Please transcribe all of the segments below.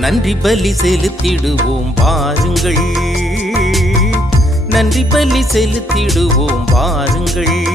நன்றி பலி செலுத்திடுவோம் வாருங்கள் நன்றி பலி செலுத்திடுவோம் வாருங்கள்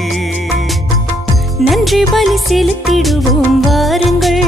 நன்றி பலி செலுத்திடுவோம் வாருங்கள்.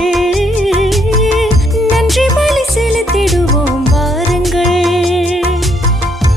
நன்றி பலி செலுத்திடுவோம் வாருங்கள்.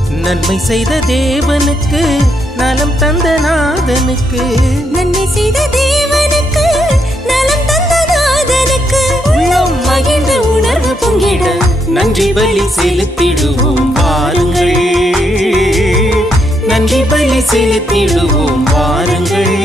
நன்மை செய்த தேவனுக்கு நலம் தந்த நாதனுக்கு. நன்மை செய்த உணர்வு நன்றி பலி செலுத்திடுவோம் வாருங்கள் நன்றி பலி செலுத்திடுவோம் வாருங்கள்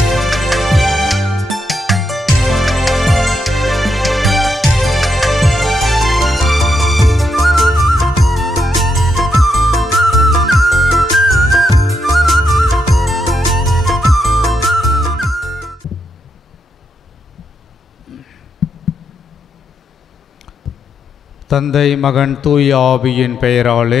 தந்தை மகன் தூய ஆவியின் பெயராலே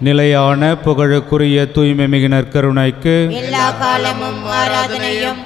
நிலையான புகழுக்குரிய தூய்மை மிகு நற்கருணைக்கு எல்லா காலமும் ஆராதனையும்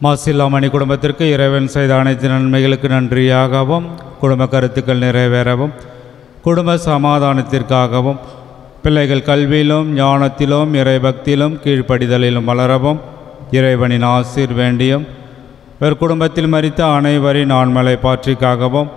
மாசில்லாமணி குடும்பத்திற்கு இறைவன் செய்த அனைத்து நன்மைகளுக்கு நன்றியாகவும் குடும்ப கருத்துக்கள் நிறைவேறவும் குடும்ப சமாதானத்திற்காகவும் பிள்ளைகள் கல்வியிலும் ஞானத்திலும் இறைபக்தியிலும் கீழ்ப்படிதலிலும் வளரவும் இறைவனின் ஆசீர் வேண்டியும் இவர் குடும்பத்தில் மரித்த அனைவரின் ஆண்மலை பாற்றிக்காகவும்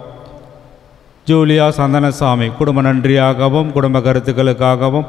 ஜூலியா சந்தனசாமி குடும்ப நன்றியாகவும் குடும்ப கருத்துக்களுக்காகவும்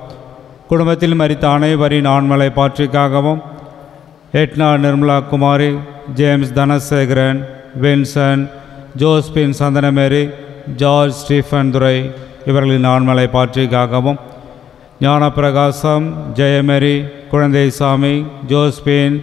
குடும்பத்தில் மரித்த அனைவரின் ஆண்மலை பாற்றிக்காகவும் Edna Nirmala Kumari James Dhanasekaran Vincent Josephine Santhanamary George Stephen Durai இவர்களின் ஆண்மலை பாற்றிக்காகவும் ஞானப்பிரகாசம் ஜெயமேரி குழந்தைசாமி ஜோஸ்பின்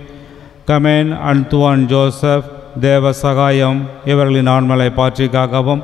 கமேன் அன்துவான் ஜோசப் தேவ சகாயம் இவர்களின் ஆண்மலை பாற்றிக்காகவும்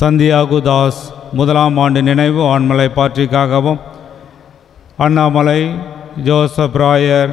சந்தியாகு தாஸ் முதலாம் ஆண்டு நினைவு ஆண்மலை பாற்றிக்காகவும் Annamalai Joseph Rayar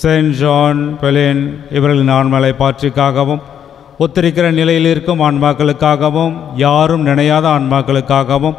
Saint John பெலின் இவர்களின் ஆண்மலை பாற்றிக்காகவும் ஒத்திருக்கிற நிலையில் இருக்கும் ஆன்மாக்களுக்காகவும் யாரும் நினையாத ஆன்மாக்களுக்காகவும்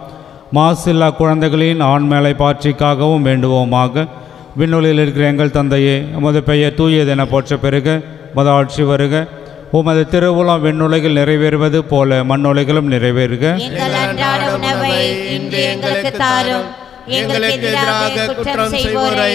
மாசில்லா குழந்தைகளின் ஆண்மலை பாற்றிக்காகவும் வேண்டுவோமாக விண்ணுலில் இருக்கிற எங்கள் தந்தையே உமது பெயர் தூயதென போற்ற பெருக உமது ஆட்சி வருக. உமது திருவுளம் விண்ணுலகில் நிறைவேறுவது போல மண்ணுலகிலும் நிறைவேறுக. எங்கள் அன்றாட உணவை இன்று எங்களுக்கு தாரும். எங்களுக்கு எதிராக குற்றம் செய்வோரை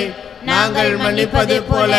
நாங்கள் மன்னிப்பது போல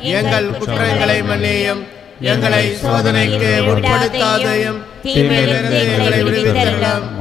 எங்கள் குற்றங்களை மன்னியும். எங்களை சோதனைக்கு உட்படுத்தாதையும் தீமையிலிருந்து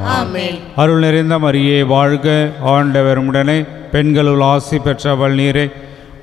ஆமென். அருள் நிறைந்த மரியே வாழ்க ஆண்டவர் உடனே பெண்களுள் ஆசி பெற்றவள் நீரே.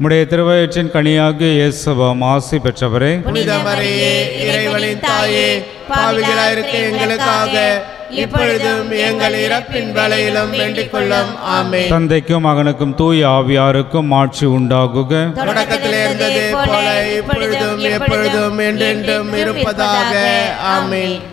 உம்முடைய திருவயிற்றின் கனியாகிய இயேசுவம் ஆசி பெற்றவரே. புனித மரியே இறைவனின் தாயே பாவிகளாயிருக்க எங்களுக்காக இப்பொழுதும் எங்கள் இறப்பின் வேளையிலும் வேண்டிக் கொள்ளும் ஆமென். தந்தைக்கும் மகனுக்கும் தூய ஆவியாருக்கும் ஆட்சி உண்டாகுக. தொடக்கத்தில் இருந்தது போல இப்பொழுதும் எப்பொழுதும் என்றென்றும் இருப்பதாக. ஆமென்.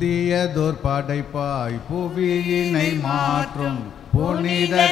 புதியதோர் படைப்பாய் புவியினை மாற்றும் புனிதத்தினாவியே.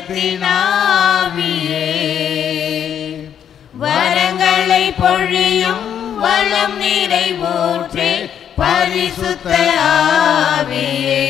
வரங்களை பொழியும் வளம் நிறைவூற்றே பரிசுத்த ஆவியே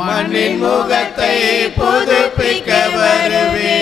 மண்ணின் முகத்தை புதுப்பிக்க வருவே.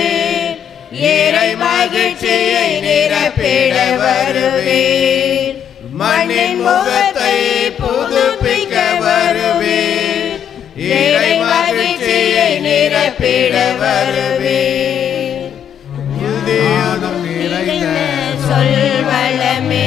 இறை மகிழ்ச்சியை நிரப்பிட வருவே. மண்ணின் முகத்தை புதுப்பிக்க வருவே இறை மகிழ்ச்சியை நிரப்பிட வருவே சொல்வளமே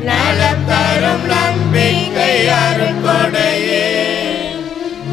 நலம் தரும் நம்பிக்கை அருட்கொடையே.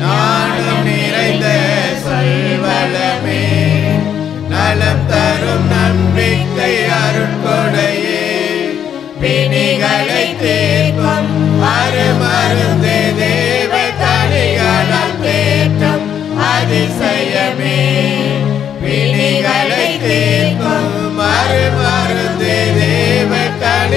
நாணம் நிறைந்த சொல்வளமே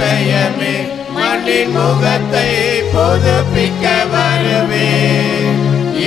அதிசயமே மண்ணின் முகத்தை புதுப்பிக்க வருவே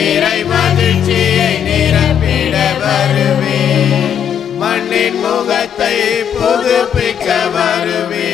இறை மகிழ்ச்சியை நிரப்பிட வருவே மண்ணின் முகத்தை புதுப்பிக்க வருவே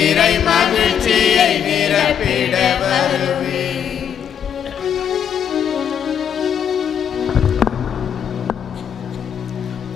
இறை மகிழ்ச்சியை நிரப்பிட வருவே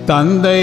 தந்தை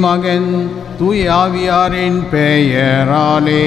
மகன் தூயாவியாரின் பெயராலே.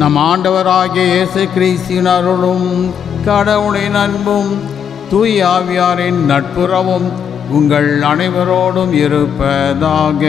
நம் ஆண்டவராகிய இயேசு கிறிஸ்தின் அருளும் கடவுளின் அன்பும் தூயாவியாரின் நட்புறவும் உங்கள் அனைவரோடும் இருப்பதாக.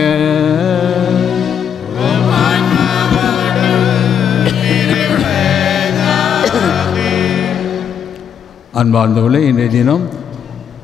அன்பார்ந்தவர்களே இன்றைய தினம்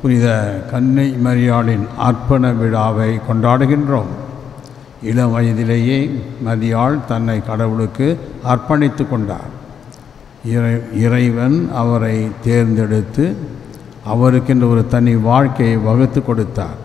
புனித கன்னை மரியாளின் அர்ப்பண விழாவை கொண்டாடுகின்றோம். இளம் வயதிலேயே மரியாள் தன்னை கடவுளுக்கு அர்ப்பணித்து கொண்டார். இறை இறைவன் அவரை தேர்ந்தெடுத்து அவருக்கென்று ஒரு தனி வாழ்க்கையை வகுத்து கொடுத்தார்.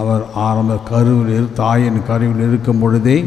அவர் ஆரம்ப கருவில் இரு தாயின் கருவில் இருக்கும் பொழுதே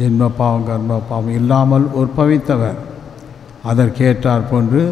ஜென்ம பாவம் கர்ம பாவம் இல்லாமல் உற்பவித்தவர். அதற்கேற்றார் போன்று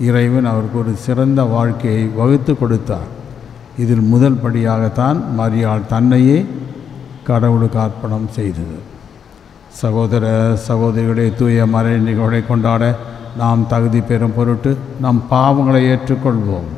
இறைவன் அவருக்கு ஒரு சிறந்த வாழ்க்கையை வகுத்து கொடுத்தார். இதில் முதல் படியாகத்தான் மரியாள் தன்னையே கடவுளுக்கு அர்ப்பணம் செய்தது. சகோதர சகோதரிகளை தூய மறை நிகழ்வை கொண்டாட நாம் தகுதி பெறும் பொருட்டு நம் பாவங்களை ஏற்றுக்கொள்வோம்.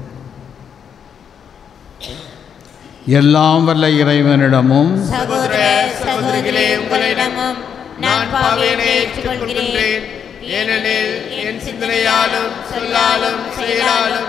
எல்லாம் வல்ல இறைவனிடமும் சகோதர சகோதரிகளே உங்களிடமும் நான் பாவையினை ஏற்றுக்கொள்கிறேன். ஏனெனில் என் சிந்தனையாலும் சொல்லாலும் செயலாலும்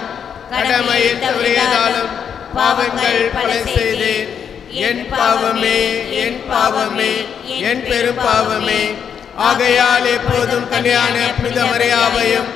கடமையில் தவறியதாலும் பாவங்கள் பல செய்தேன். என் பாவமே என் பாவமே என் பெரும் பாவமே. ஆகையால் எப்போதும் கல்யாண புனித மரியாவையும்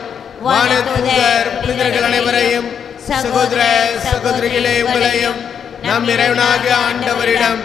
வானதூதர் புனிதர்கள் அனைவரையும் சகோதர சகோதரிகளே உங்களையும் நம் இறைவனாக ஆண்டவரிடம்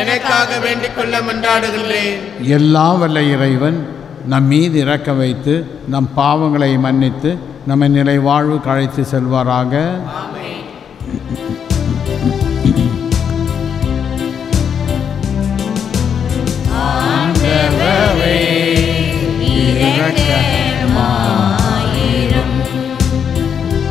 எனக்காக வேண்டிக் கொள்ள மன்றாடுகின்றேன். எல்லாம் வல்ல இறைவன் நம் மீது இறக்க வைத்து நம் பாவங்களை மன்னித்து நம்மை நிலை வாழ்வு கழைத்து செல்வாராக.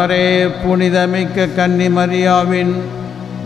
ஆண்டவரே புனிதமிக்க கன்னிமரியாவின்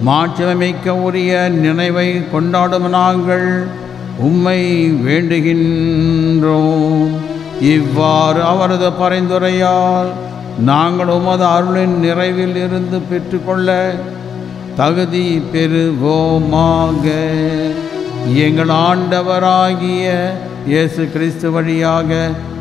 மாட்சிமிக்க உரிய நினைவை கொண்டாடும் நாங்கள் உம்மை வேண்டுகின்றோம். இவ்வாறு அவரது பரிந்துரையால் நாங்கள் உமது அருளின் நிறைவில் இருந்து பெற்றுக்கொள்ள தகுதி பெறுவோமாக. எங்கள் ஆண்டவராகிய இயேசு கிறிஸ்து வழியாக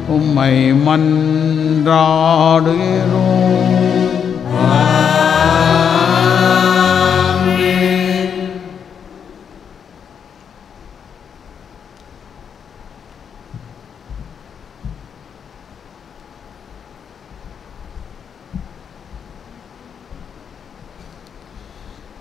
உம்மை மன்றாடுகிறோம்.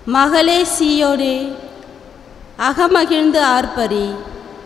மகளே சீயோனே அகமகிழ்ந்து ஆர்ப்பரி.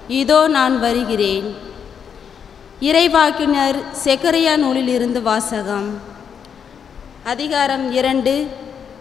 இதோ நான் வருகிறேன். இறைவாக்கினர் செக்கரியா நூலில் இருந்து வாசகம். அதிகாரம் இரண்டு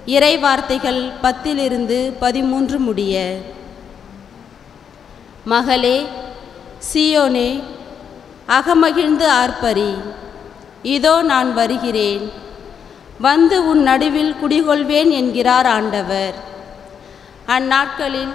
இறை வார்த்தைகள் பத்திலிருந்து பதிமூன்று முடிய. மகளே சியோனே அகமகிழ்ந்து ஆர்ப்பரி. இதோ நான் வருகிறேன். வந்து உன் நடுவில் குடிகொள்வேன் என்கிறார் ஆண்டவர். அந்நாட்களில்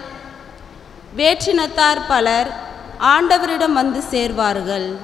வேற்றினத்தார் பலர் ஆண்டவரிடம் வந்து சேர்வார்கள்.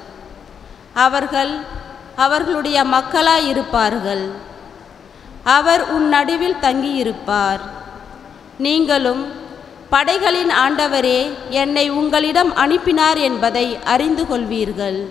அவர்கள் அவர்களுடைய மக்களாயிருப்பார்கள். அவர் உன் நடுவில் தங்கியிருப்பார். நீங்களும் படைகளின் ஆண்டவரே என்னை உங்களிடம் அனுப்பினார் என்பதை அறிந்து கொள்வீர்கள்.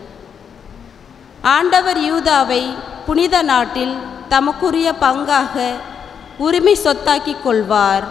ஆண்டவர் யூதாவை புனித நாட்டில் தமக்குரிய பங்காக உரிமை சொத்தாக்கிக் கொள்வார்.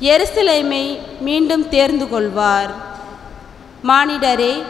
எருசலேமை மீண்டும் தேர்ந்து கொள்வார். மானிடரே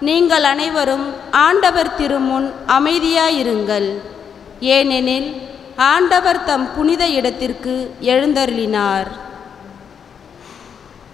நீங்கள் அனைவரும் ஆண்டவர் திருமுன் அமைதியாயிருங்கள். ஏனெனில் ஆண்டவர் தம் புனித இடத்திற்கு எழுந்தருளினார்.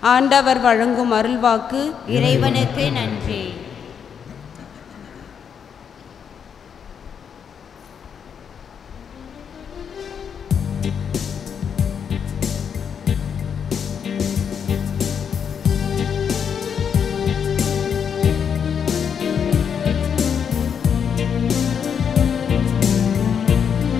ஆண்டவர் வழங்கும் அருள்வாக்கு இறைவனுக்கு நன்றி.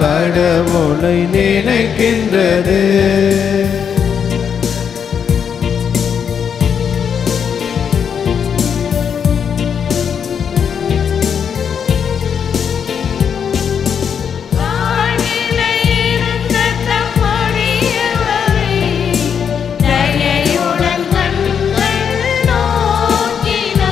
கடவுளை நினைக்கின்றது.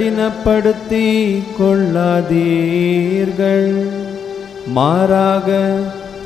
கடினப்படுத்தி கொள்ளாதீர்கள் மாறாக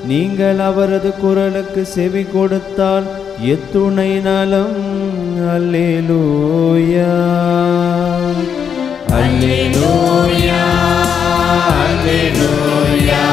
நீங்கள் அவரது குரலுக்கு செவி கொடுத்தால் எத்துணை நலம். அல்லேலூயா. அல்லேலூயா. அல்லேலூயா.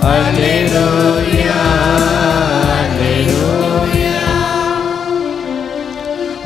அல்லேலூயா.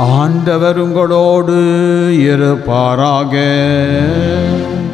ஆண்டவர் உங்களோடு இருப்பாராக.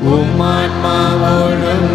உம்மான்மாவோடும்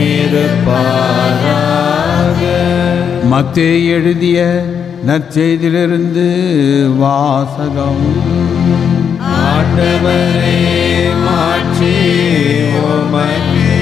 இருப்பாராக. மத்தே எழுதிய நற்செய்தியிலிருந்து வாசகம். ஆண்டவரே மாட்சி உமக்கே.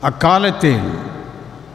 அக்காலத்தில்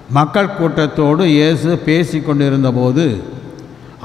மக்கள் கூட்டத்தோடு இயேசு பேசி கொண்டிருந்தபோது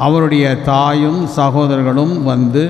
அவருடைய தாயும் சகோதரர்களும் வந்து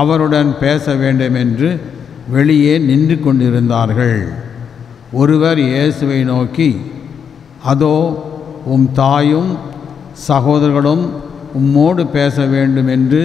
அவருடன் பேச வேண்டும் என்று வெளியே நின்று கொண்டிருந்தார்கள். ஒருவர் இயேசுவை நோக்கி அதோ உம் தாயும் சகோதரர்களும் உம்மோடு பேச வேண்டும் என்று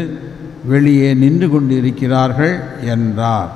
வெளியே நின்று கொண்டிருக்கிறார்கள் என்றார்.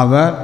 அவர்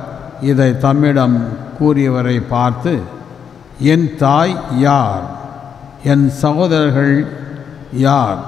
இதை தம்மிடம் கூறியவரை பார்த்து என் தாய் யார்? என் சகோதரர்கள் யார்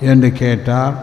என்று கேட்டார்.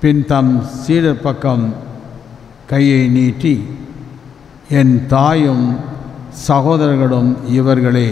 பின் தம் சீடர் பக்கம் கையை நீட்டி என் தாயும் சகோதரர்களும் இவர்களே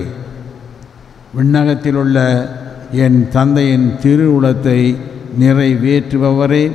விண்ணகத்திலுள்ள என் தந்தையின் திருவுளத்தை நிறைவேற்றுபவரே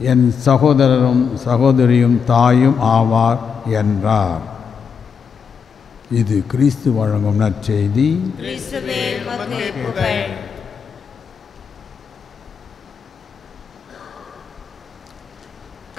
என் சகோதரரும் சகோதரியும் தாயும் ஆவார் என்றார். இது கிறிஸ்து வழங்கும் நற்செய்தி.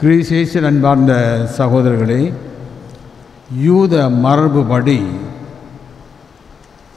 கிரிசேசன் அன்பார்ந்த சகோதரர்களே யூத மரபுபடி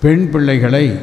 பெண் பிள்ளைகளை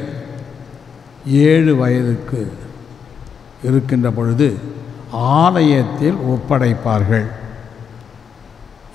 ஏழு வயதுக்கு இருக்கின்ற பொழுது ஆலயத்தில் ஒப்படைப்பார்கள்.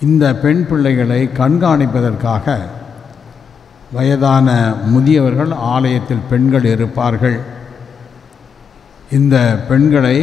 இந்த பெண் பிள்ளைகளை கண்காணிப்பதற்காக வயதான முதியவர்கள் ஆலயத்தில் பெண்கள் இருப்பார்கள். இந்த பெண்களை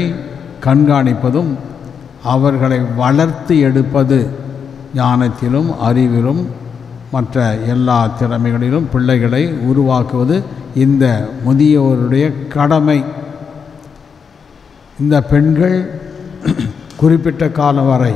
கண்காணிப்பதும் அவர்களை வளர்த்து எடுப்பது ஞானத்திலும் அறிவிலும் மற்ற எல்லா திறமைகளிலும் பிள்ளைகளை உருவாக்குவது இந்த முதியோருடைய கடமை. இந்த பெண்கள் குறிப்பிட்ட காலம் வரை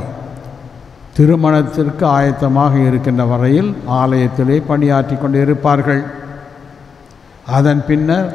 திருமணத்திற்கு ஆயத்தமாக இருக்கின்ற வரையில் ஆலயத்திலே பணியாற்றி கொண்டு இருப்பார்கள் அதன் பின்னர்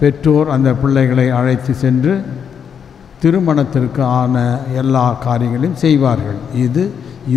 பெற்றோர் அந்த பிள்ளைகளை அழைத்து சென்று திருமணத்திற்கு ஆன எல்லா காரியங்களையும் செய்வார்கள். இது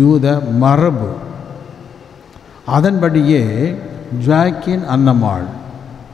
யூத மரபு. அதன்படியே ஜாக்கின் அன்னம்மாள்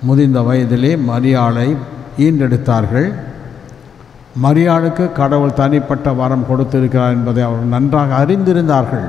முதிர்ந்த வயதிலே மரியாளை ஈண்டெடுத்தார்கள் மரியாளுக்கு கடவுள் தனிப்பட்ட வரம் கொடுத்திருக்கிறார் என்பதை அவர்கள் நன்றாக அறிந்திருந்தார்கள்.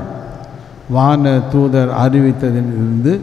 வான தூதர் அறிவித்ததிலிருந்து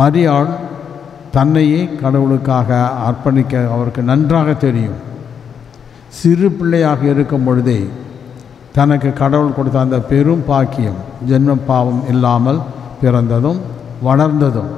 மரியாள் தன்னையே கடவுளுக்காக அர்ப்பணிக்க அவருக்கு நன்றாக தெரியும். சிறு பிள்ளையாக இருக்கும் பொழுதே தனக்கு கடவுள் கொடுத்த அந்த பெரும் பாக்கியம் ஜென்ம பாவம் இல்லாமல் பிறந்ததும் வளர்ந்ததும்.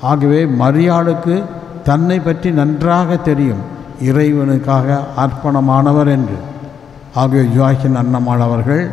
ஆகவே மரியாளுக்கு தன்னை பற்றி நன்றாக தெரியும் இறைவனுக்காக அர்ப்பணமானவர் என்று. ஆகவே ஜுவாக்கின் அன்னம்மாள் அவர்கள்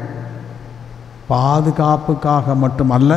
பாதுகாப்புக்காக மட்டுமல்ல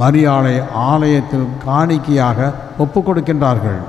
மரியாளை ஆலயத்தில் காணிக்கையாக ஒப்பு கொடுக்கின்றார்கள்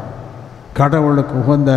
கடவுளுக்கு உகந்த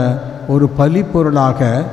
ஒரு பலிப்பொருளாக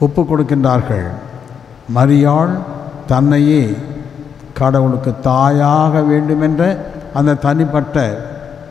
ஒப்பு கொடுக்கின்றார்கள் மரியாள் தன்னையே கடவுளுக்கு தாயாக வேண்டுமென்ற அந்த தனிப்பட்ட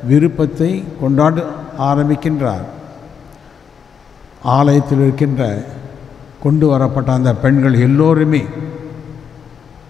விருப்பத்தை கொண்டாட ஆரம்பிக்கின்றார். ஆலயத்தில் இருக்கின்ற கொண்டு வரப்பட்ட அந்த பெண்கள் எல்லோருமே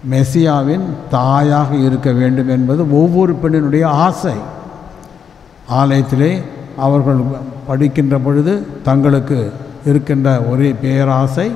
மெசியாவின் தாயாக இருக்க வேண்டும் என்பது ஒவ்வொரு பெண்ணினுடைய ஆசை. ஆலயத்திலே அவர்கள் படிக்கின்ற பொழுது தங்களுக்கு இருக்கின்ற ஒரே பேராசை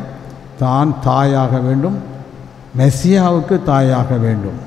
தான் தாயாக வேண்டும் மெஸ்ஸியாவுக்கு தாயாக வேண்டும்.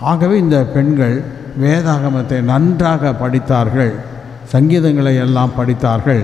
ஆகவே இந்த பெண்கள் வேதாகமத்தை நன்றாக படித்தார்கள் சங்கீதங்களை எல்லாம் படித்தார்கள்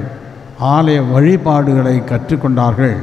ஆலய வழிபாடுகளை கற்றுக்கொண்டார்கள்.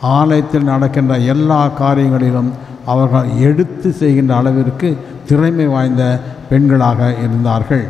ஆலயத்தில் நடக்கின்ற எல்லா காரியங்களிலும் அவர்கள் எடுத்து செய்கின்ற அளவிற்கு திறமை வாய்ந்த பெண்களாக இருந்தார்கள்.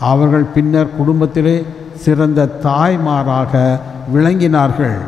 அவர்கள் பின்னர் குடும்பத்திலே சிறந்த தாய்மாராக விளங்கினார்கள்.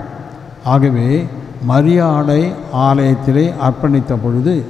ஆகவே மரியாளை ஆலயத்திலே அர்ப்பணித்த பொழுது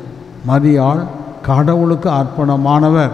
மரியாள் கடவுளுக்கு அர்ப்பணமானவர்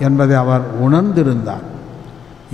என்பதை அவர் உணர்ந்திருந்தார்.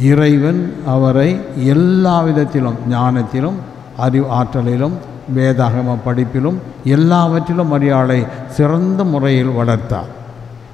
இறைவன் அவரை எல்லா விதத்திலும் ஞானத்திலும் அறிவு ஆற்றலிலும் வேதாகம படிப்பிலும் எல்லாவற்றிலும் மரியாளை சிறந்த முறையில் வளர்த்தார்.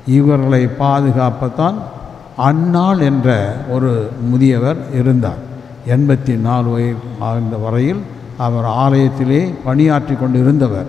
இவர்களை பாதுகாப்பத்தான் அன்னாள் என்ற ஒரு முதியவர் இருந்தார். எண்பத்தி நாலு வயது ஆழ்ந்த வரையில் அவர் ஆலயத்திலே பணியாற்றி கொண்டு இருந்தவர்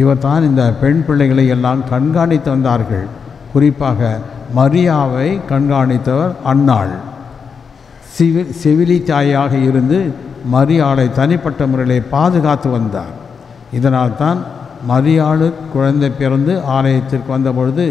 இவர் தான் இந்த பெண் பிள்ளைகளை எல்லாம் கண்காணித்து வந்தார்கள். குறிப்பாக மரியாவை கண்காணித்தவர் அன்னாள் சிவி செவிலி தாயாக இருந்து மரியாளை தனிப்பட்ட முறையிலே பாதுகாத்து வந்தார். இதனால் தான் மரியாளு குழந்தை பிறந்து ஆலயத்திற்கு வந்தபொழுது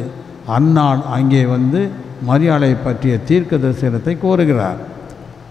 அன்னாள் அங்கே வந்து மரியாளை பற்றிய தீர்க்க தரிசனத்தை கோருகிறார்.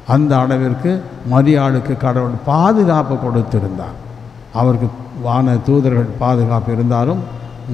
அந்த அளவிற்கு மரியாளுக்கு கடவுள் பாதுகாப்பு கொடுத்திருந்தார். அவருக்கு வான தூதர்கள் பாதுகாப்பு இருந்தாலும்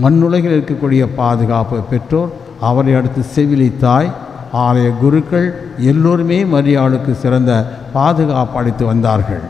மண்ணுலகில் இருக்கக்கூடிய பாதுகாப்பு பெற்றோர் அவரை அடுத்து செவிலி தாய் ஆலய குருக்கள் எல்லோருமே மரியாளுக்கு சிறந்த பாதுகாப்பு அளித்து வந்தார்கள்.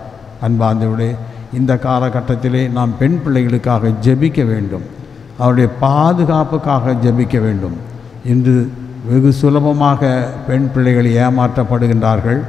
அன்பாந்தவுடைய இந்த காலகட்டத்திலே நாம் பெண் பிள்ளைகளுக்காக ஜெபிக்க வேண்டும். அவருடைய பாதுகாப்புக்காக ஜெபிக்க வேண்டும். இன்று வெகு சுலபமாக பெண் பிள்ளைகள் ஏமாற்றப்படுகின்றார்கள்.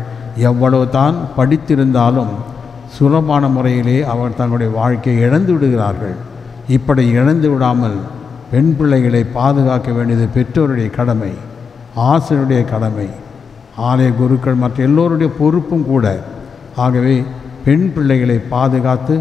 எவ்வளவு தான் படித்திருந்தாலும் சுலபமான முறையிலே அவர் தங்களுடைய வாழ்க்கையை இழந்து விடுகிறார்கள். இப்படி இழந்து விடாமல் பெண் பிள்ளைகளை பாதுகாக்க வேண்டியது பெற்றோருடைய கடமை ஆசிரியருடைய கடமை. ஆலய குருக்கள் மற்ற எல்லோருடைய பொறுப்பும் கூட. ஆகவே பெண் பிள்ளைகளை பாதுகாத்து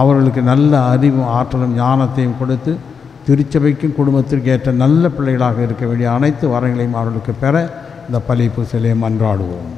அவர்களுக்கு நல்ல அறிவும் ஆற்றலும் ஞானத்தையும் கொடுத்து திருச்சபைக்கும் குடும்பத்திற்கு ஏற்ற நல்ல பிள்ளைகளாக இருக்க வேண்டிய அனைத்து வரங்களையும் அவர்களுக்கு பெற இந்த பலி சிலையை மன்றாடுவோம்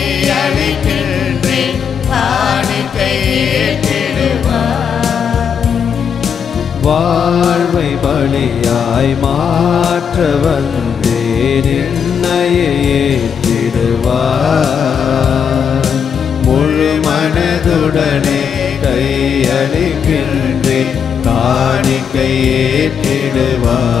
காணிக்கை ஏற்றிடுவார்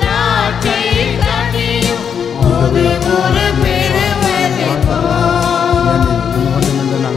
திராட்சை கனியும் புது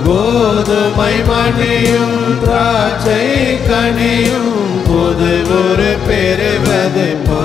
கோதுமை மணியும் திராட்சை கனியும் புது ஒரு பெறுவது போ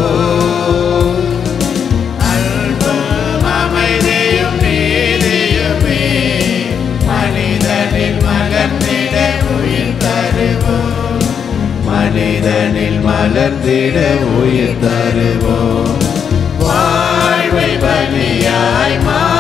மனிதனில் மலர்ந்திட உயிர் தருவோம். வாழ்வை பலியாய் மா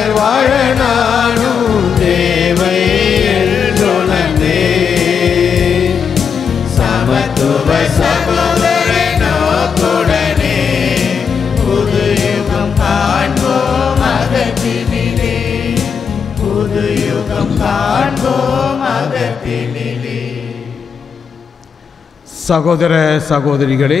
சகோதர சகோதரிகளே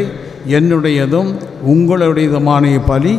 என்னுடையதும் உங்களுடையதுமான பலி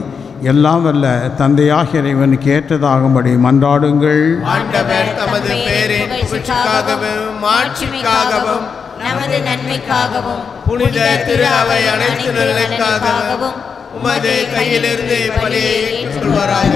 எல்லாம் வல்ல தந்தையாக இறைவனுக்கு ஏற்றதாகும்படி மன்றாடுங்கள். ஆண்டவர் தமது பேரின் புகழ்ச்சிக்காகவும் மாட்சிக்காகவும் நமது நன்மைக்காகவும் புனித திரு அவை அனைத்து நலனுக்காகவும் உமது கையிலிருந்து பலியை ஏற்றுக்கொள்வாராக.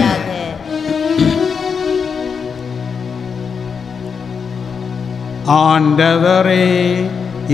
ஆண்டவரே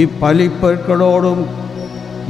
இப்பழிப்பொருட்களோடும்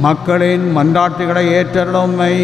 மக்களின் மன்றாட்டுகளை ஏற்றலுமை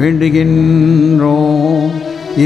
வேண்டுகின்றோம்.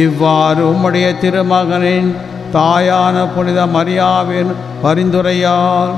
இவ்வாறு உம்முடைய திருமகனின் தாயான புனித மரியாவின் பரிந்துரையால்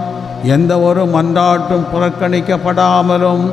எந்த ஒரு மன்றாட்டும் புறக்கணிக்கப்படாமலும்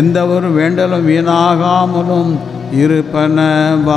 எந்த ஒரு வேண்டலும் வீணாகாமலும் இருப்பனவாக.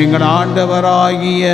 எங்கள் ஆண்டவராகிய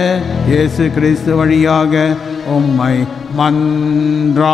இயேசு கிறிஸ்து வழியாக உம்மை மன்றாடுகிறோம்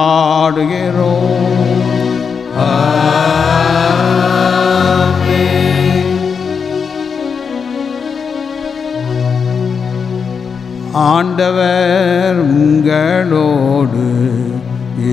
ஆண்டவர் உங்களோடு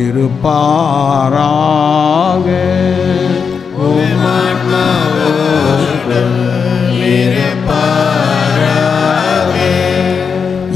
இருப்பாராக.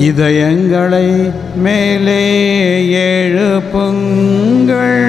இதயங்களை மேலே எழுப்புங்கள்.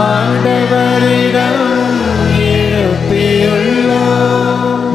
ஆண்டவரிடம்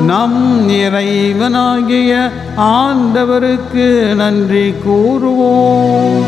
நம் இறைவனாகிய ஆண்டவருக்கு நன்றி கூறுவோம்.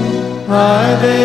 அது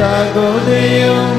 தகுதியும்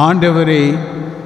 ஆண்டவரே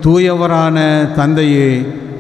தூயவரான தந்தையே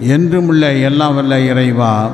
என்றுமுள்ள எல்லாம் வல்ல இறைவா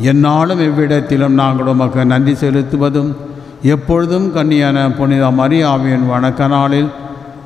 என்னாலும் எவ்விடத்திலும் நாங்கள் உமக்கு நன்றி செலுத்துவதும் எப்பொழுதும் கன்னியான புனித மரியாவின் வணக்க நாளில்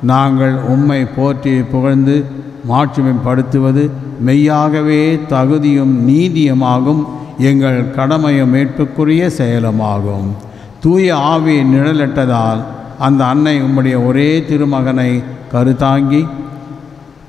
நாங்கள் உம்மை போற்றி புகழ்ந்து மாட்சிமைப்படுத்துவது மெய்யாகவே தகுதியும் நீதியுமாகும் எங்கள் கடமையும் மீட்புக்குரிய செயலுமாகும். தூய ஆவி நிழலிட்டதால் அந்த அன்னை உம்முடைய ஒரே திருமகனை கருத்தாங்கி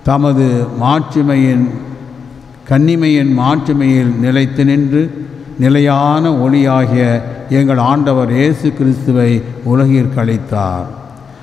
தமது மாட்சிமையின் கன்னிமையின் மாட்சிமையில் நிலைத்து நின்று நிலையான ஒளியாகிய எங்கள் ஆண்டவர் இயேசு கிறிஸ்துவை உலகிற்கு அளித்தார்.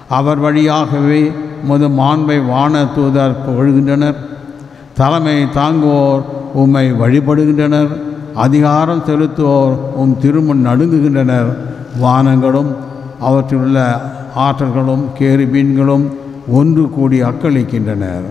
அவர் வழியாகவே முது மாண்பை வான தூதர் புகழ்கின்றனர் தலைமை தாங்குவோர் உம்மை வழிபடுகின்றனர். அதிகாரம் செலுத்துவோர் உம் திருமுன் நடுங்குகின்றனர். வானங்களும் அவற்றிலுள்ள ஆற்றல்களும் கேரிபீன்களும் ஒன்று கூடி அக்களிக்கின்றனர்.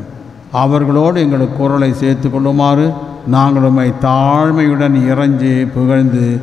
அவர்களோடு எங்கள் குரலை சேர்த்து கொள்ளுமாறு நாங்கள் உம்மை தாழ்மையுடன் இறைஞ்சி புகழ்ந்து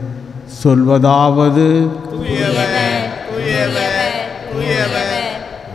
சொல்வதாவது. தூயவர் தூயவர் தூயவர்.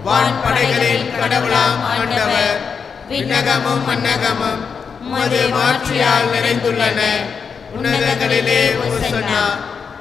வான்படைகளின் கடவுளாம் ஆண்டவர். விண்ணகமும் மன்னகமும் உமது மாட்சியால் நிறைந்துள்ளன. உன்னதங்களிலே ஓசன்னா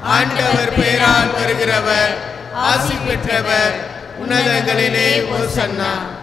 ஆண்டவர் பெயரால் வருகிறவர். ஆசி பெற்றவர். உன்னதங்களிலே ஓசன்னா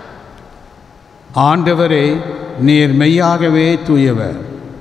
ஆண்டவரே நீர் மெய்யாகவே தூயவர்.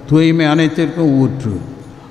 தூய்மை அனைத்திற்கும் ஊற்று.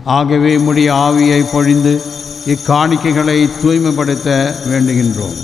ஆகவே முடிய ஆவியை பொழிந்து இக்காணிக்கைகளை தூய்மைப்படுத்த வேண்டுகின்றோம்.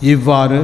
இவ்வாறு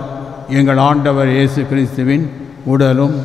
எங்கள் ஆண்டவர் இயேசு கிறிஸ்துவின் உடலும்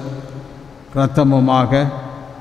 இரத்தமுமாக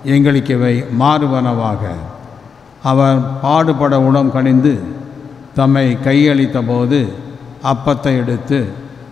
எங்களுக்கவை மாறுவனவாக. அவர் பாடுபட உடம் கணிந்து தம்மை கையளித்த போது அப்பத்தை எடுத்து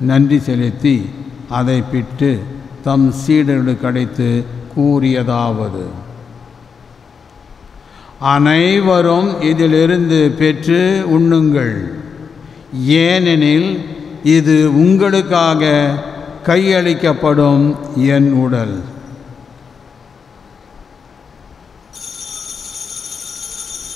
நன்றி செலுத்தி அதை பிட்டு தம் சீடர்களுக்கு அடைத்து கூறியதாவது. அனைவரும் இதிலிருந்து பெற்று உண்ணுங்கள். ஏனெனில் இது உங்களுக்காக கையளிக்கப்படும் என் உடல்.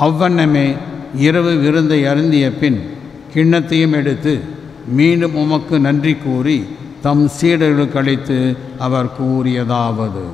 அவ்வண்ணமே இரவு விருந்தை அருந்திய பின் கிண்ணத்தையும் எடுத்து மீண்டும் உமக்கு நன்றி கூறி தம் சீடர்களுக்கு அளித்து அவர் கூறியதாவது.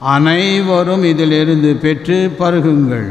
அனைவரும் இதிலிருந்து பெற்று பருகுங்கள்.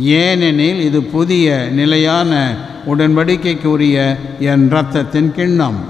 ஏனெனில் இது புதிய நிலையான உடன்படிக்கைக்குரிய என் இரத்தத்தின் கிண்ணம்.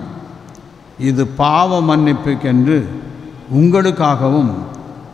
இது பாவ மன்னிப்புக்கென்று உங்களுக்காகவும்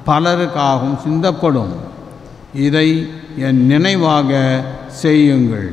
பலருக்காகவும் சிந்தப்படும். இதை என் நினைவாக செய்யுங்கள்.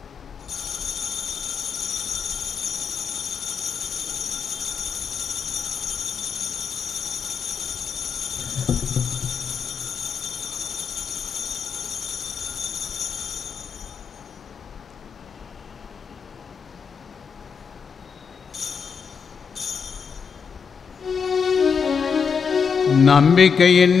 நம்பிக்கையின்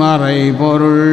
மறைபொருள்.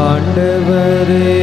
ஆண்டவரே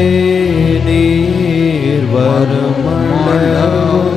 நீர் வருமளவும்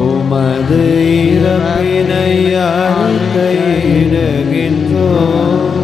உமது இறப்பினை அறிக்கையிடுகின்றோம்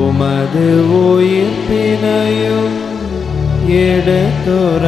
உமது உயிர்ப்பினையும் எடுத்துரைக்கின்றோம்.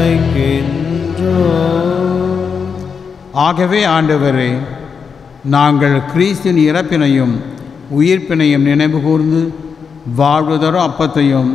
ஆகவே ஆண்டவரே நாங்கள் கிறிஸ்தின் இறப்பினையும் உயிர்ப்பினையும் நினைவு கூர்ந்து வாழ்வுதரும் அப்பத்தையும்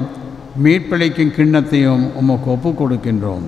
மீட்பிழைக்கும் கிண்ணத்தையும் உமக்கு ஒப்புக் கொடுக்கின்றோம்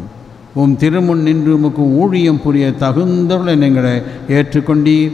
உம் திருமுன் நின்று உமக்கு ஊழியம் புரிய தகுந்தவளை எங்களை ஏற்றுக்கொண்டீர்.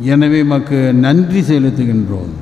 எனவே உமக்கு நன்றி செலுத்துகின்றோம்.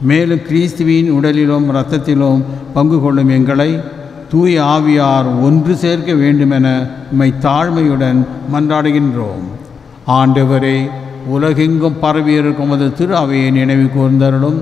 மேலும் கிறிஸ்துவின் உடலிலும் இரத்தத்திலும் பங்கு கொள்ளும் எங்களை தூய ஆவியார் ஒன்று சேர்க்க வேண்டுமென உம்மை தாழ்மையுடன் மன்றாடுகின்றோம். ஆண்டவரே உலகெங்கும் பரவியிருக்கும் அது திரு அவையை நினைவு கூர்ந்தருளும்.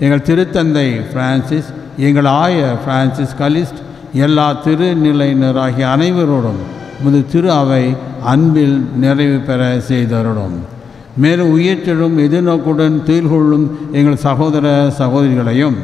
எங்கள் திருத்தந்தை பிரான்சிஸ் எங்கள் ஆய பிரான்சிஸ் கலிஸ்ட் எல்லா திருநிலையினராகிய அனைவரோடும் முது திரு அவை அன்பில் நிறைவு பெற செய்தருளும். மேலும் உயிர்த்தெழும் எதிர்நோக்குடன் துயில் கொள்ளும் எங்கள் சகோதர சகோதரிகளையும்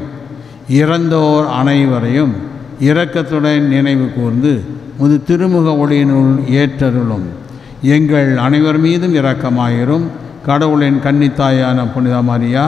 இறந்தோர் அனைவரையும் இரக்கத்துடன் நினைவு கூர்ந்து முது திருமுக ஒளியினுள் ஏற்றருளும். எங்கள் அனைவர் மீதும் இரக்கமாயிரும். கடவுளின் கன்னித்தாயான புனித மரியா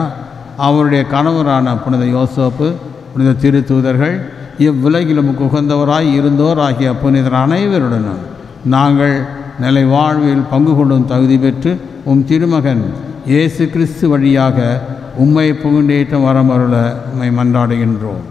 அவருடைய கணவரான புனித யோசோப்பு புனித திருத்தூதர்கள் இவ்வுலகிலும் உகந்தவராய் இருந்தோர் ஆகிய புனிதர் அனைவருடனும் நாங்கள் நிலை வாழ்வில் பங்கு கொள்ளும் தகுதி பெற்று உம் திருமகன் இயேசு கிறிஸ்து வழியாக உம்மை புகுண்டேற்றம் வரமருள உம்மை மன்றாடுகின்றோம்.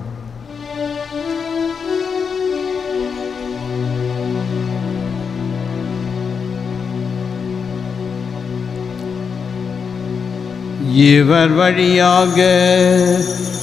இவர் வழியாக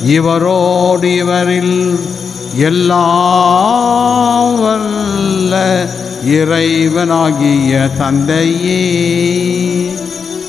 இவரோடு இவரில் எல்லாம் வல்ல இறைவனாகிய தந்தையே.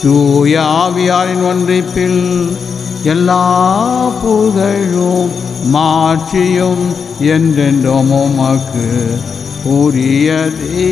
தூய ஆவியாரின் ஒன்றிப்பில் எல்லா புகழும் மாற்றியும் என்றென்றும் உமக்கு உரியதே.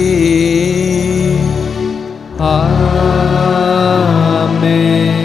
ஆமே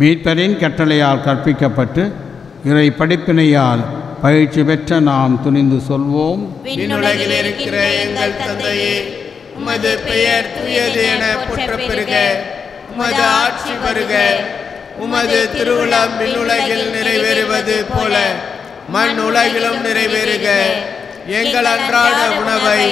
மீட்பரின் கட்டளையால் கற்பிக்கப்பட்டு இறை படிப்பினையால் பயிற்சி பெற்ற நாம் துணிந்து சொல்வோம். விண்ணுலகில் இருக்கிற எங்கள் தந்தையே உமது பெயர் தூயது என பெறுக உமது ஆட்சி வருக. உமது திருவிழம் விண்ணுலகில் நிறைவேறுவது போல. மண் உலகிலும் நிறைவேறுக. எங்கள் அன்றாட உணவை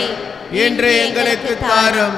இன்று எங்களுக்கு தாரும்.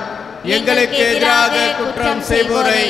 எங்களுக்கு எதிராக குற்றம் செய்வோரை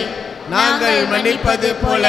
நாங்கள் மன்னிப்பது போல.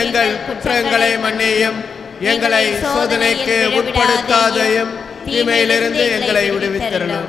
எங்கள் குற்றங்களை மன்னியும். எங்களை சோதனைக்கு உட்படுத்தாதையும் தீமையிலிருந்து எங்களை விடுவித்தரணும்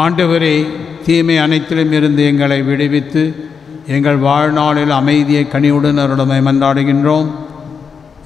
ஆண்டவரே தீமை அனைத்திலும் இருந்து எங்களை விடுவித்து எங்கள் வாழ்நாளில் அமைதியை கனிவுடன் அருடமை மன்றாடுகின்றோம்.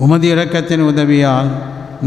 உமது இரக்கத்தின் உதவியால்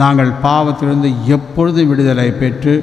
நாங்கள் பாவத்திலிருந்து எப்பொழுதும் விடுதலை பெற்று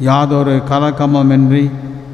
யாதொரு கலக்கமுமின்றி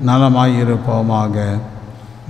நலமாயிருப்போமாக.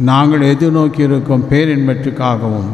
நாங்கள் எதிர்நோக்கியிருக்கும் பேரின்பற்றுக்காகவும்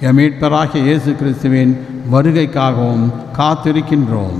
எம் மீட்பராகிய இயேசு கிறிஸ்துவின் வருகைக்காகவும் காத்திருக்கின்றோம்.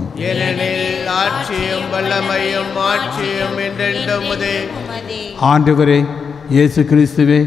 ஆட்சியும் வல்லமையும் ஆட்சியும். ஆண்டவரே இயேசு கிறிஸ்துவே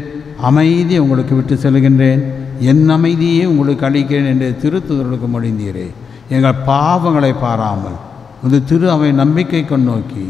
அமைதி உங்களுக்கு விட்டு செல்கின்றேன் என் அமைதியே உங்களுக்கு அளிக்கிறேன் என்று திருத்துதலுக்கு மொழிந்தீரே. எங்கள் பாவங்களை பாராமல் முது திரு அவை நம்பிக்கை கொண்டோக்கி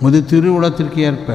முது திருவுளத்திற்கு ஏற்ப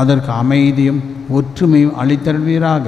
அதற்கு அமைதியும் ஒற்றுமையும் அளித்தருவீராக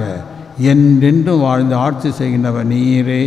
என்றென்றும் வாழ்ந்து ஆட்சி செய்கின்றவர் நீரே.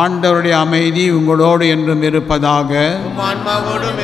ஆண்டவருடைய அமைதி உங்களோடு என்றும் இருப்பதாக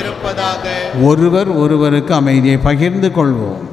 இருப்பதாக. ஒருவர் ஒருவருக்கு அமைதியை பகிர்ந்து கொள்வோம்.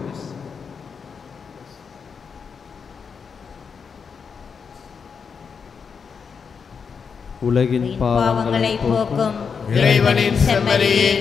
உலகின் பாவங்களை போக்கும் இறைவனின் செம்மறியே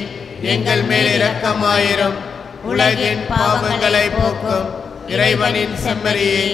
எங்கள் மேல் இரக்கமாயிரும். உலகின் பாவங்களை போக்கும் இறைவனின் செம்மறியே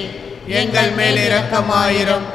எங்கள் மேல் இரக்கமாயிரும்.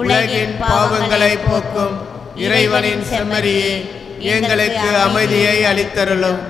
உலகின் பாவங்களை போக்கும் இறைவனின் செம்மறியே எங்களுக்கு அமைதியை அளித்தருளும்.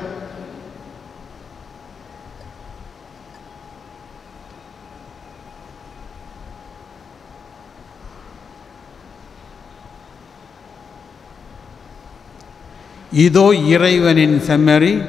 இதோ இறைவனின் செம்மறி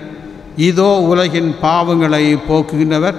இதோ உலகின் பாவங்களை போக்குகின்றவர்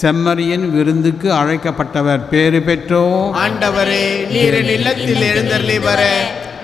செம்மறியின் விருந்துக்கு அழைக்கப்பட்டவர். பேறு பெற்றோர் ஆண்டவரே நீரின் இல்லத்தில் எழுந்தருளி வர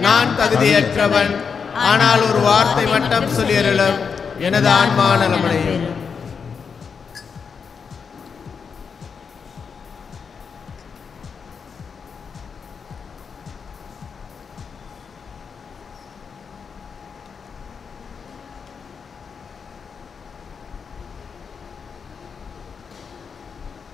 நான் தகுதியற்றவன். ஆனால் ஒரு வார்த்தை மட்டும் சொல்லியருளும் எனது ஆன்மான நலமடையும்.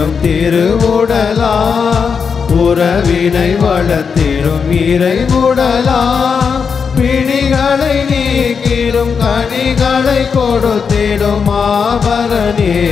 எனும் திருவுடலா உறவினை வளர்த்திடும் இறை உடலா. பிணிகளை நீக்கிடும் கனிகளை கொடுத்திடும் ஆபரணேசுவின்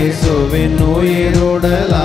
உயிருடலா.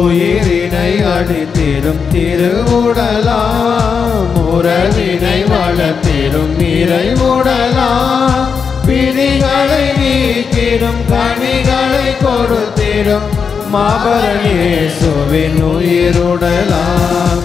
உயிரினை அடித்திடும் திருவுடலா உறவினை வளர்த்திடும் இறை உடலா. பிணிகளை நீக்கிடும் கனிகளை கொடுத்திடும் மாபரணேசுவின் உயிருடலாம்.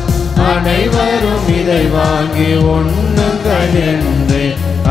அனைவரும் இதை வாங்கி ஒண்ணுங்கள் என்று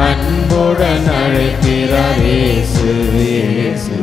அன்புடன் அழைக்கிறார் இயேசு இயேசு.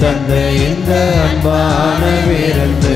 தந்த இந்த அன்பான விருந்து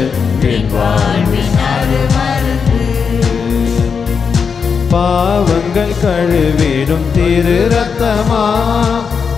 பாவங்கள் கழுவிடும் திரு ரத்தமா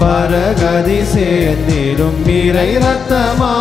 பரகதி சேர்ந்திடும் இறை ரத்தமா?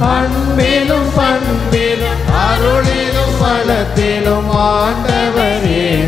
அன்பிலும் பண்பிலும் அருளிலும் பலத்திலும் ஆண்டவரே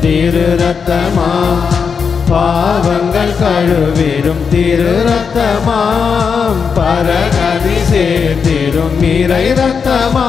திரு ரத்தமா? பாவங்கள் கழுவிடும் திரு ரத்தமா? பரகதி சேர்ந்திடும் இறை ரத்தமா?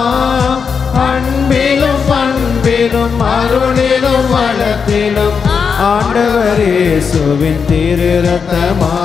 அன்பிலும் பண்பிலும் அருளிலும் வளத்திலும் ஆண்டவரே சுவின் திரு ரத்தமா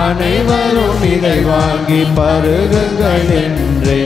அனைவரும் இதை வாங்கி பருகுங்கள் என்று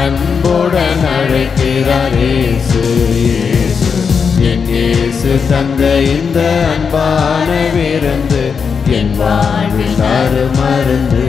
அன்புடன் அழைக்கிறார் இயேசு. என் இயேசு தந்த இந்த அன்பான விருந்து என் வாழ்வில் அருமருந்து.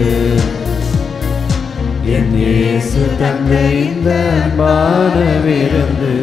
என் இயேசு தந்த இந்த அன்பான விருந்து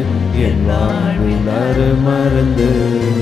என் வாழ்வில் அருமருந்து. கிறிஸ்துவின்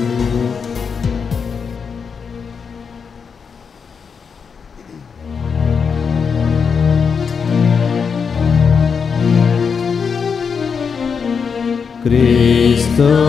त्ममे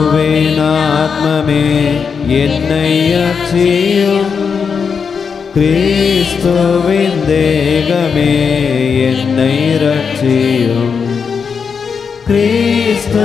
अचिन् देगमैरम् क्रीस्वैर्विमै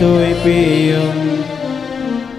तोप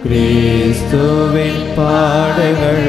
கிறிஸ்துவின் பாடுகள்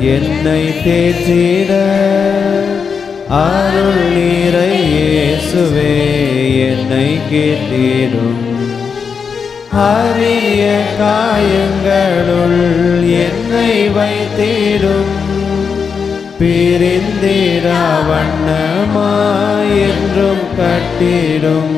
என்னை தேற்றிட. அருள் நீரை இயேசுவே என்னை கேட்டிடும் அரிய காயங்களுள் என்னை வைத்திடும். பிரிந்திரா வண்ணமா என்றும் கட்டிடும்.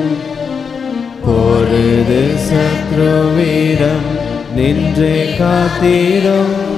பொழுது சத்ருவீரம் நின்றே காத்திடும்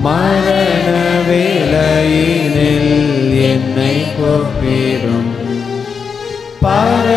மரண வேலையினில் என்னை கொப்பிடும். பரகதியில்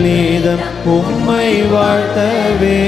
நீதம் உம்மை வாழ்த்தவே.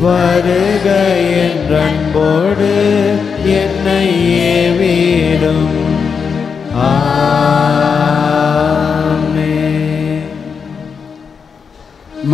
வருக என்றன்போடு என்னை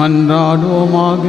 மன்றாடுவோமாக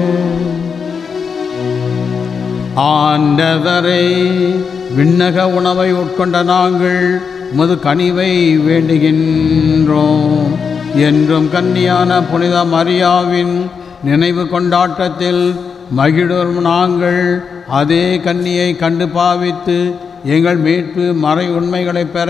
ஆண்டவரை விண்ணக உணவை உட்கொண்ட நாங்கள் உமது கனிவை வேண்டுகின்றோம். என்றும் கன்னியான புனித மரியாவின் நினைவு கொண்டாட்டத்தில் மகிழும் நாங்கள் அதே கன்னியை கண்டு பாவித்து எங்கள் மீட்பு மறை உண்மைகளை பெற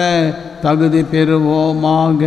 தகுதி பெறுவோமாக.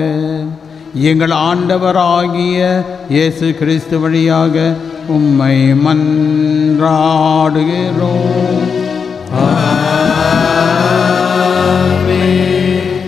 எங்கள் ஆண்டவராகிய இயேசு கிறிஸ்து வழியாக உம்மை மன்றாடுகிறோம்.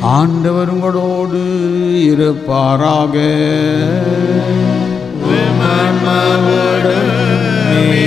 ஆண்டவருங்களோடு இருப்பாராக.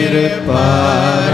இருப்பார்.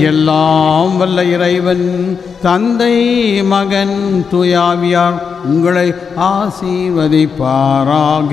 எல்லாம் வல்ல இறைவன் தந்தை மகன் துயாவியார் உங்களை ஆசீர்வதிப்பாராக.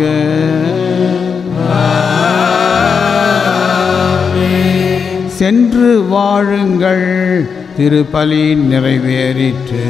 சென்று வாழுங்கள் திருப்பலி நிறைவேறிற்று.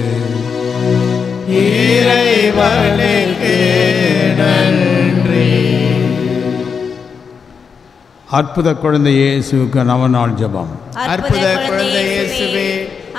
இறைவனுக்கு அற்புத குழந்தை இயேசுவுக்கு நவநாள் ஜெபம். அற்புத குழந்தை இயேசுவே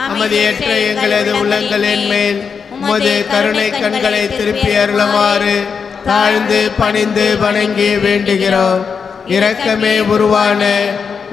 அமைதியற்ற எங்களது உள்ளங்களின் மேல் உமது கருணை கண்களை திருப்பி அருளுமாறு தாழ்ந்து பணிந்து வணங்கி வேண்டுகிறோம். இரக்கமே உருவான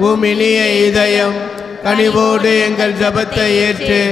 உம் இனிய இதயம் கனிவோடு எங்கள் ஜெபத்தை ஏற்று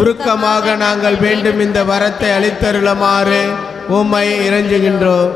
உருக்கமாக நாங்கள் வேண்டும் இந்த வரத்தை அளித்தருளமாறு உம்மை இறைஞ்சுகின்றோம்.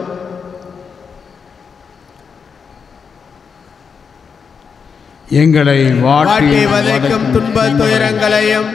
எங்களை வாட்டி வதைக்கும் துன்ப துயரங்களையும்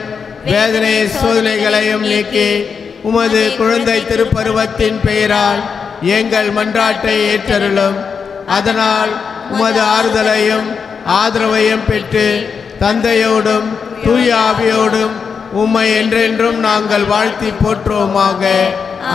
வேதனை சோதனைகளையும் நீக்கி உமது குழந்தை திருப்பருவத்தின் பெயரால் எங்கள் மன்றாட்டை ஏற்றருளும். அதனால் உமது ஆறுதலையும் ஆதரவையும் பெற்று தந்தையோடும் தூய ஆவியோடும் உம்மை என்றென்றும் நாங்கள் வாழ்த்தி போற்றுவோமாக.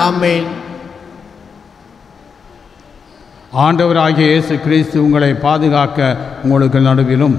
ஆமேன். ஆண்டவராகிய இயேசு கிறிஸ்து உங்களை பாதுகாக்க உங்களுக்கு நடுவிலும்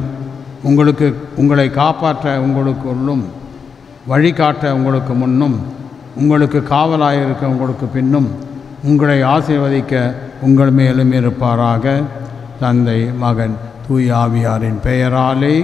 உங்களுக்கு உங்களை காப்பாற்ற உங்களுக்குள்ளும் வழிகாட்ட உங்களுக்கு முன்னும் உங்களுக்கு காவலாக இருக்க உங்களுக்கு பின்னும் உங்களை ஆசீர்வதிக்க உங்கள் மேலும் இருப்பாராக. தந்தை மகன் தூய் ஆவியாரின் பெயராலே.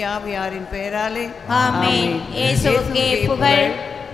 மகன் தூயாவியாரின் பெயராலே. ஆமென். இயேசுவுக்கே புகழ்.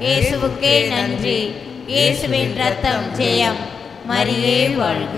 இயேசுவுக்கே நன்றி. இயேசுவின் ரத்தம் ஜெயம். மரியே வாழ்க.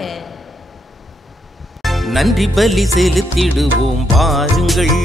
நன்றி பலி செலுத்திடுவோம் பாருங்கள்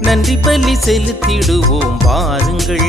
நன்றி பலி செலுத்திடுவோம் பாருங்கள்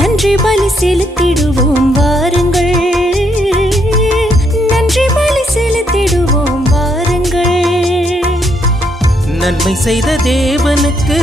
நன்றி பலி செலுத்திடுவோம் வாருங்கள். நன்றி பலி செலுத்திடுவோம் வாருங்கள். நன்மை செய்த தேவனுக்கு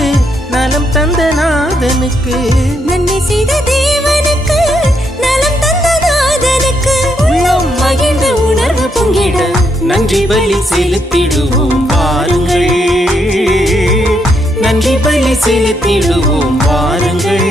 நலம் தந்த நாதனுக்கு. நன்மை செய்த தேவனுக்கு நலம் தந்த நாதனுக்கு. உள்ளம் மகிழ்ந்த உணர்வு பொங்கிட நன்றி பலி செலுத்திடுவோம் வாருங்கள். நன்றி பலி செலுத்திடுவோம் வாருங்கள்.